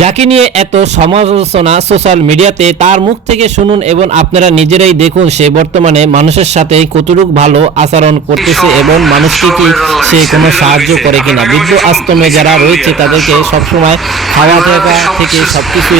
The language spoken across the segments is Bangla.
যাকে নিয়ে এত সমালোচনা সোশ্যাল মিডিয়াতে তার মুখ থেকে শুনুন এবং আপনারা নিজেরাই দেখুন সে বর্তমানে মানুষের সাথে কতটুকু ভালো আচরণ করতেছে এবং মানুষকে কি সে কোনো সাহায্য করে কিনা। বৃদ্ধ আশ্রমে যারা রয়েছে তাদেরকে সবসময় খাওয়া থাকা থেকে সব কিছু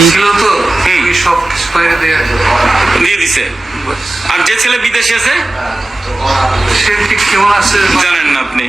বাইরে দেয়া দিয়ে দিছে। আর যে ছেলে বিদেশে আছে? সে ঠিক কেমন আছে? জানেন না আপনি।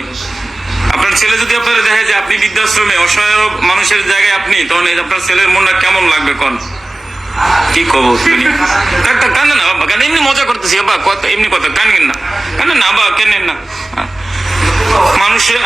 ছেলে যদি আপনার দেখে যে আপনি বৃদ্ধাশ্রমে অসহায় মানুষের জায়গায় আপনি তখন আপনার ছেলের মনটা কেমন লাগবে কোন? কি কান্না না বাবা এমনি মজা করতেছি বাবা কত এমনি কথা কানেন না না বাবা কেনেন না।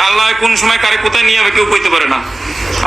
আল্লাহ কোন সময় কারে কোথায় নিয়ে কেউ কইতে পারে না।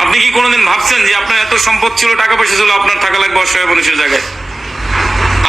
আপনি কি কোনোদিন ভাবছেন যে আপনার এত সম্পদ ছিল, টাকা পয়সা ছিল, আপনার থাকা লাগবে অসহায় মানুষের জায়গায়?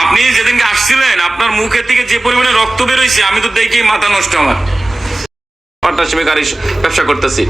আপনি যেদিনকে আসছিলেন, আপনার মুখের থেকে যে পরিমাণে রক্ত বেরোইছে, আমি তো দেখি মাথা নষ্ট আমার। পার্টনারশিপে গাড়ি ব্যবসা করতেছি।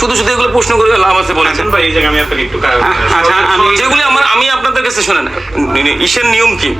শুধু শুধু এগুলো প্রশ্ন করে লাভ আছে বলেছেন ভাই এই জায়গায় আমি আপনাকে একটু আচ্ছা আমি যেগুলি আমার আমি আপনাদের কাছে শোনেন ইসের নিয়ম কি?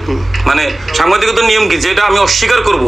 মানে সাংবাদিকতার নিয়ম কি? যেটা আমি অস্বীকার করব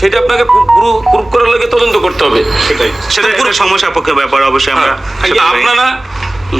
সেটা আপনাকে পুরো প্রুফ করার লাগে তদন্ত করতে হবে। সেটাই। সেটা পুরো সমস্যা পক্ষে ব্যাপার অবশ্যই আমরা কিন্তু আপনারা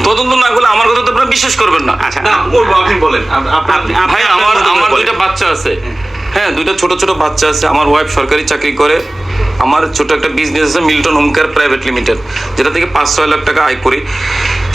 তদন্ত না করলে আমার কথা তো আপনারা বিশ্বাস করবেন না। আচ্ছা না বলব আপনি বলেন। ভাই আমার আমার দুইটা বাচ্চা আছে। হ্যাঁ। দুইটা ছোট ছোট বাচ্চা আছে। আমার ওয়াইফ সরকারি চাকরি করে। আমার ছোট একটা বিজনেস আছে Milton home care private limited যেটা থেকে পাঁচ ছয় লাখ টাকা আয় করি।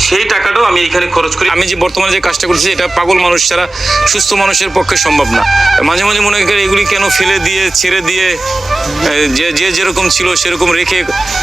সেই টাকাটাও আমি এখানে খরচ করি। আমি যে বর্তমানে যে কাজটা করছি, এটা পাগল মানুষ ছাড়া সুস্থ মানুষের পক্ষে সম্ভব না। মাঝে মাঝে মনে করি এগুলি কেন ফেলে দিয়ে, ছেড়ে দিয়ে যে যে যেরকম ছিল সেরকম রেখে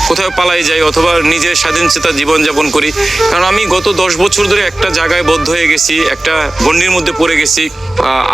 কোথাও পালাই যাই অথবা নিজের স্বাধীনচেতা জীবনযাপন করি। কারণ আমি গত দশ বছর ধরে একটা জায়গায় বদ্ধ হয়ে গেছি, একটা গণ্ডির মধ্যে পড়ে গেছি।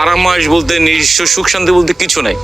আরামাস বলতে, নিজস্ব সুখ শান্তি বলতে কিছু নাই।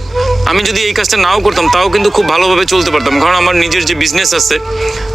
আমি যদি এই কাজটা নাও করতাম, তাও কিন্তু খুব ভালোভাবে চলতে পারতাম। কারণ আমার নিজের যে বিজনেস আছে,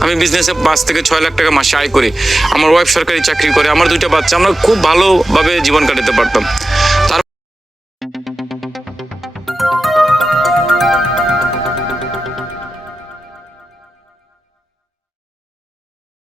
আমি বিজনেসে পাঁচ থেকে ছয় লাখ টাকা মাসে আয় করি। আমার ওয়াইফ সরকারি চাকরি করে, আমার দুইটা বাচ্চা, আমরা খুব ভালোভাবে জীবন কাটাতে পারতাম।